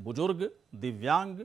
बुज़ुर्ग, दिव्यांग,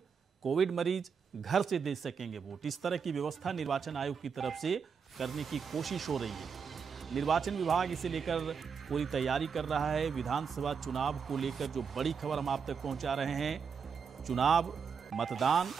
कोविड मरीज़ घर से दे सकेंगे वोट। इस तरह की व्यवस्था निर्वाचन आयोग की तरफ़ से करने की कोशिश हो रही है। निर्वाचन विभाग इसे लेकर पूरी तैयारी कर रहा है। विधानसभा चुनाव को लेकर जो बड़ी खबर हम आप तक पहुँचा रहे हैं, चुनाव मतदान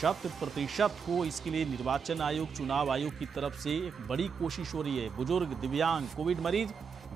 शत प्रतिशत हो, इसके लिए निर्वाचन आयोग, चुनाव आयोग की तरफ़ से एक बड़ी कोशिश हो रही है। बुज़ुर्ग, दिव्यांग, कोविड मरीज़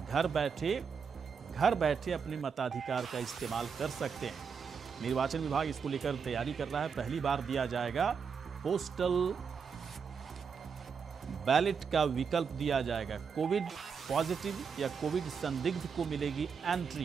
घर बैठे घर बैठे अपने मताधिकार का इस्तेमाल कर सकते हैं। निर्वाचन विभाग इसको लेकर तैयारी कर रहा है। पहली बार दिया जाएगा पोस्टल बैलेट का विकल्प दिया जाएगा। कोविड पॉजिटिव या कोविड संदिग्ध को मिलेगी एंट्री।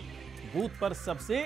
बूथ पर सबसे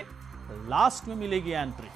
लास्ट में मिलेगी एंट्री।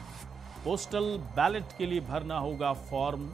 पोस्टल बैलेट के लिए भरना होगा फॉर्म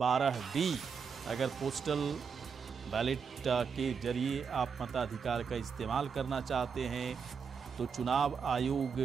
12 डी अगर पोस्टल बैलेट के ज़रिए आप मताधिकार का इस्तेमाल करना चाहते हैं तो चुनाव आयोग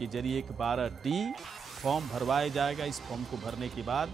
के ज़रिए एक बारह डी फॉर्म भरवाया जाएगा। इस फॉर्म को भरने के बाद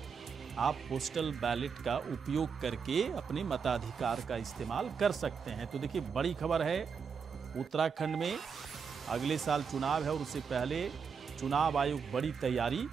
आप पोस्टल बैलेट का उपयोग करके अपने मताधिकार का इस्तेमाल कर सकते हैं। तो देखिए, बड़ी खबर है, उत्तराखंड में अगले साल चुनाव है और उससे पहले चुनाव आयोग बड़ी तैयारी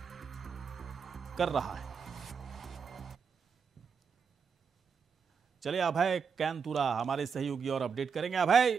कर रहा है। चलिए, अभय कैंतुरा हमारे सहयोगी और अपडेट करेंगे। अभय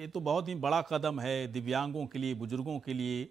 ये तो बहुत ही बड़ा कदम है दिव्यांगों के लिए, बुज़ुर्गों के लिए।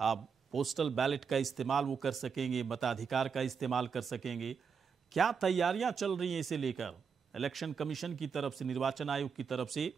पोस्टल बैलेट का इस्तेमाल वो कर सकेंगे, मताधिकार का इस्तेमाल कर सकेंगे। क्या तैयारियाँ चल रही हैं इसे लेकर? इलेक्शन कमीशन की तरफ़ से, निर्वाचन आयोग की तरफ़ से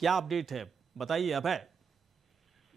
क्या अपडेट है? बताइए अभय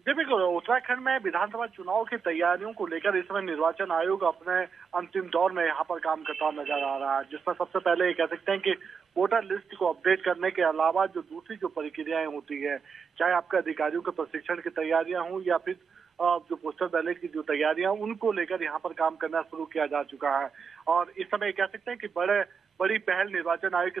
जी, बिल्कुल। उत्तराखंड में विधानसभा चुनाव की तैयारियों को लेकर इस समय निर्वाचन आयोग अपने अंतिम दौर में यहाँ पर काम करता नज़र आ रहा है जिसमें सबसे पहले ये कह सकते हैं कि वोटर लिस्ट को अपडेट करने के अलावा जो दूसरी जो प्रक्रियाएँ होती है, चाहे आपके अधिकारियों के प्रशिक्षण की तैयारियाँ हों या फिर जो पोस्टर बैलेट की जो तैयारियाँ, उनको लेकर यहाँ पर काम करना शुरू किया जा चुका है। और इस समय कह सकते हैं कि बड़े, बड़ी पहल निर्वाचन आयोग की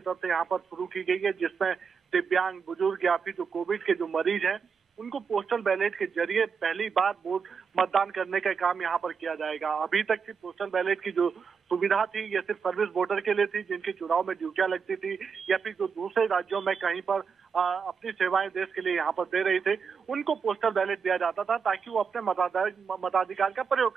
तरफ़ से यहाँ पर शुरू की गई है, जिसमें दिव्यांग, बुज़ुर्ग या फिर जो कोविड के जो मरीज़ हैं उनको पोस्टल बैलेट के ज़रिए पहली बार वोट मतदान करने का काम यहाँ पर किया जाएगा। अभी तक की पोस्टल बैलेट की जो सुविधा थी ये सिर्फ़ सर्विस वोटर के लिए थी जिनके चुनाव में ड्यूटियाँ लगती थी या फिर जो दूसरे राज्यों में कहीं पर आ, अपनी सेवाएँ देश के लिए यहाँ पर दे रही थे उनको पोस्टल बैलेट दिया जाता था ताकि वो अपने मताधिकार का प्रयोग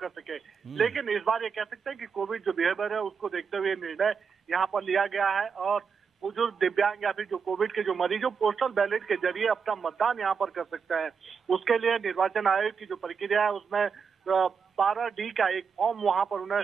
कर सके। लेकिन इस बार ये कह सकते हैं कि कोविड जो बिहेवियर है उसको देखते हुए निर्णय यहाँ पर लिया गया है और बुज़ुर्ग दिव्यांग या फिर जो कोविड के जो मरीज़ हो पोस्टल बैलेट के ज़रिए अपना मतदान यहाँ पर कर सकते हैं। उसके लिए निर्वाचन आयोग की जो प्रक्रिया है, उसमें बारह डी का एक फॉर्म वहाँ पर उन्हें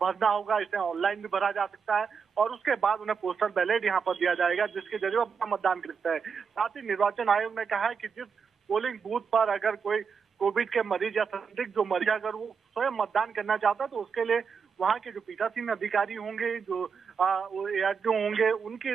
भरना होगा, इसे ऑनलाइन भी भरा जा सकता है और उसके बाद उन्हें पोस्टल बैलेट यहाँ पर दिया जाएगा, जिसके ज़रिए वो अपना मतदान कर सकते हैं। साथ ही निर्वाचन आयोग ने कहा है कि जिस पोलिंग बूथ पर अगर कोई कोविड के मरीज़ या संदिग्ध जो मरीज़ अगर वो स्वयं मतदान करना चाहता है तो उसके लिए वहाँ के जो पीठासीन अधिकारी होंगे जो जो होंगे उनके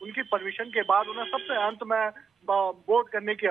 उनकी परमिशन के बाद उन्हें सबसे अंत में वोट करने की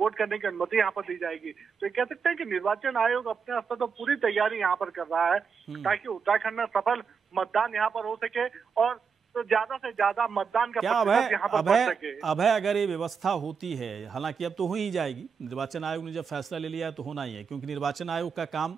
वोट करने की अनुमति यहाँ पर दी जाएगी। तो ये कह सकते हैं कि निर्वाचन आयोग अपने स्तर पर पूरी तैयारी यहाँ पर कर रहा है ताकि उत्तराखंड में सफल मतदान यहाँ पर हो सके और तो ज़्यादा से ज़्यादा मतदान का अभय अभय अगर ये व्यवस्था होती है हालाँकि अब तो हो ही जाएगी निर्वाचन आयोग ने जब फैसला ले लिया है तो होना ही है क्योंकि निर्वाचन आयोग का काम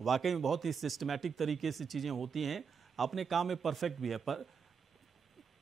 वाकई में बहुत ही सिस्टमेटिक तरीके से चीज़ें होती हैं। अपने काम में परफेक्ट भी है, पर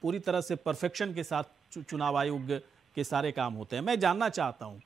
पूरी तरह से परफेक्शन के साथ चुनाव आयोग के सारे काम होते हैं। मैं जानना चाहता हूँ,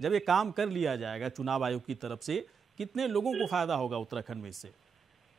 जब ये काम कर लिया जाएगा चुनाव आयोग की तरफ़ से, कितने लोगों को फ़ायदा होगा उत्तराखंड में इससे?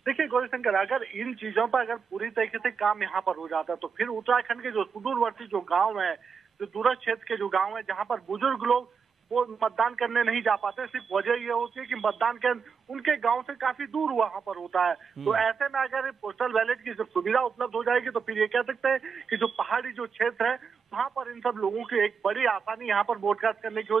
देखिए गौरी शंकर अगर इन चीज़ों पर अगर पूरी तरीके से काम यहाँ पर हो जाता तो फिर उत्तराखंड के जो सुदूरवर्ती जो गाँव है, जो दूर क्षेत्र के जो गाँव है, जहाँ पर बुज़ुर्ग लोग वो मतदान करने नहीं जा पाते सिर्फ़ वजह ये होती है कि मतदान केंद्र उनके गाँव से काफ़ी दूर वहाँ पर होता है। तो ऐसे में अगर पोस्टल बैलेट की जब सुविधा उपलब्ध हो जाएगी तो फिर ये कह सकते हैं कि जो पहाड़ी जो क्षेत्र है वहाँ पर इन सब लोगों की एक बड़ी आसानी यहाँ पर वोटकास्ट करने की हो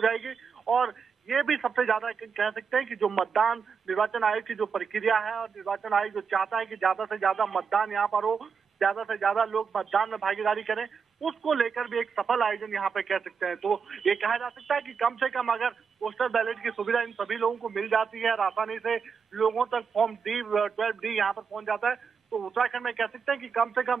जाएगी। और ये भी सबसे ज़्यादा कह सकते हैं कि जो मतदान निर्वाचन आयोग की जो प्रक्रिया है और निर्वाचन आयोग जो चाहता है कि ज़्यादा से ज़्यादा मतदान यहाँ पर हो ज़्यादा से ज़्यादा लोग मतदान में भागीदारी करें उसको लेकर भी एक सफल आयोजन यहाँ पे कह सकते हैं। तो ये कहा जा सकता है कि कम से कम अगर पोस्टल बैलेट की सुविधा इन सभी लोगों को मिल जाती है और आसानी से लोगों तक फॉर्म डी ट्वेल्व डी यहाँ पर पहुँच जाता है तो उत्तराखंड में कह सकते हैं कि कम से कम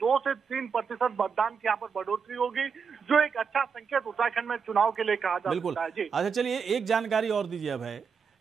दो से तीन प्रतिशत मतदान की यहाँ पर बढ़ोतरी होगी जो एक अच्छा संकेत उत्तराखंड में चुनाव के लिए कहा जा सकता है। जी। अच्छा चलिए एक जानकारी और दीजिए अब है।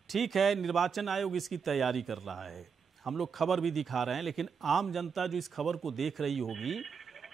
ठीक है निर्वाचन आयोग इसकी तैयारी कर रहा है। हम लोग खबर भी दिखा रहे हैं लेकिन आम जनता जो इस खबर को देख रही होगी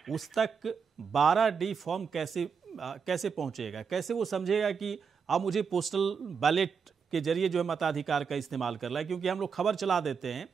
उस तक 12 डी फॉर्म कैसे आ, कैसे पहुंचेगा? कैसे वो समझेगा कि अब मुझे पोस्टल बैलेट के ज़रिए जो है मताधिकार का इस्तेमाल कर रहा है? क्योंकि हम लोग खबर चला देते हैं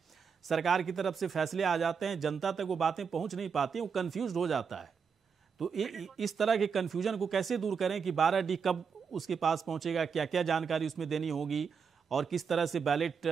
सरकार की तरफ़ से फैसले आ जाते हैं जनता तक वो बातें पहुँच नहीं पाती वो कन्फ्यूज़ हो जाता है। तो इस तरह के कन्फ्यूज़न को कैसे दूर करें कि बारह डी कब उसके पास पहुंचेगा? क्या क्या जानकारी उसमें देनी होगी? और किस तरह से बैलेट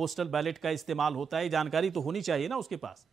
पोस्टल बैलेट का इस्तेमाल होता है जानकारी तो होनी चाहिए ना उसके पास?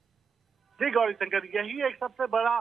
जी गौरी शंकर यही एक सबसे बड़ा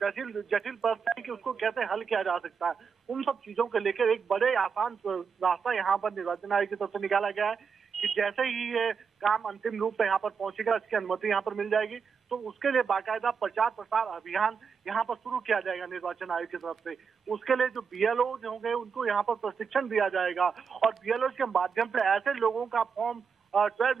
जटिल जटिल प्रश्न है कि उसको कैसे हल किया जा सकता है। उन सब चीज़ों को लेकर एक बड़े आसान रास्ता यहाँ पर निर्वाचन आयोग की तरफ़ से निकाला गया है कि जैसे ही ये काम अंतिम रूप पे यहाँ पर पहुंचेगा, इसकी अनुमति यहाँ पर मिल जाएगी। तो उसके लिए बाकायदा प्रचार प्रसार अभियान यहाँ पर शुरू किया जाएगा निर्वाचन आयोग की तरफ़ से। उसके लिए जो बीएलओ होंगे, उनको यहाँ पर प्रशिक्षण दिया जाएगा। और बीएलओ के माध्यम से ऐसे लोगों का फॉर्म ट्वेल्व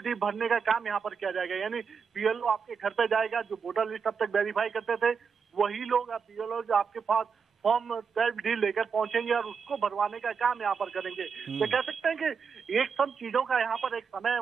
डी भरने का काम यहाँ पर किया जाएगा। यानी बीएलओ आपके घर पे जाएगा जो वोटर लिस्ट अब तक वेरीफाई करते थे वही लोग बीएलओ जो आपके पास फॉर्म ट्वेल्व डी लेकर पहुँचेंगे और उसको भरवाने का काम यहाँ पर करेंगे। तो कह सकते हैं कि एक सब चीज़ों का यहाँ पर एक समय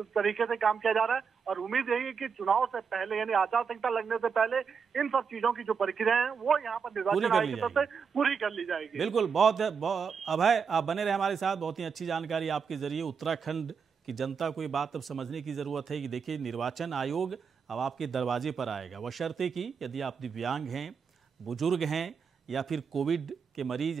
तरीके से काम किया जा रहा है और उम्मीद यही है कि चुनाव से पहले यानी आचार संहिता लगने से पहले इन सब चीज़ों की जो प्रक्रिया है वो यहाँ पर निर्वाचन आयोग की तरफ़ से पूरी कर ली जाएगी। बिल्कुल बहुत अभय आप बने रहे हमारे साथ। बहुत ही अच्छी जानकारी आपके ज़रिए। उत्तराखंड की जनता को ये बात अब समझने की ज़रूरत है कि देखिए, निर्वाचन आयोग अब आपके दरवाजे पर आएगा। वह शर्ते कि यदि आप दिव्यांग हैं, बुज़ुर्ग हैं, या फिर कोविड के मरीज़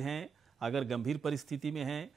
हैं, अगर गंभीर परिस्थिति में हैं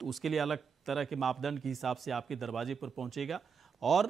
तो उसके लिए अलग तरह के मापदंड के हिसाब से आपके दरवाजे पर पहुंचेगा। और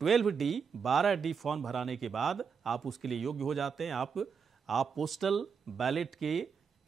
12 डी 12 डी फॉर्म भराने के बाद आप उसके लिए योग्य हो जाते हैं। आप आप पोस्टल बैलेट के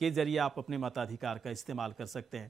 के ज़रिए आप अपने मताधिकार का इस्तेमाल कर सकते हैं।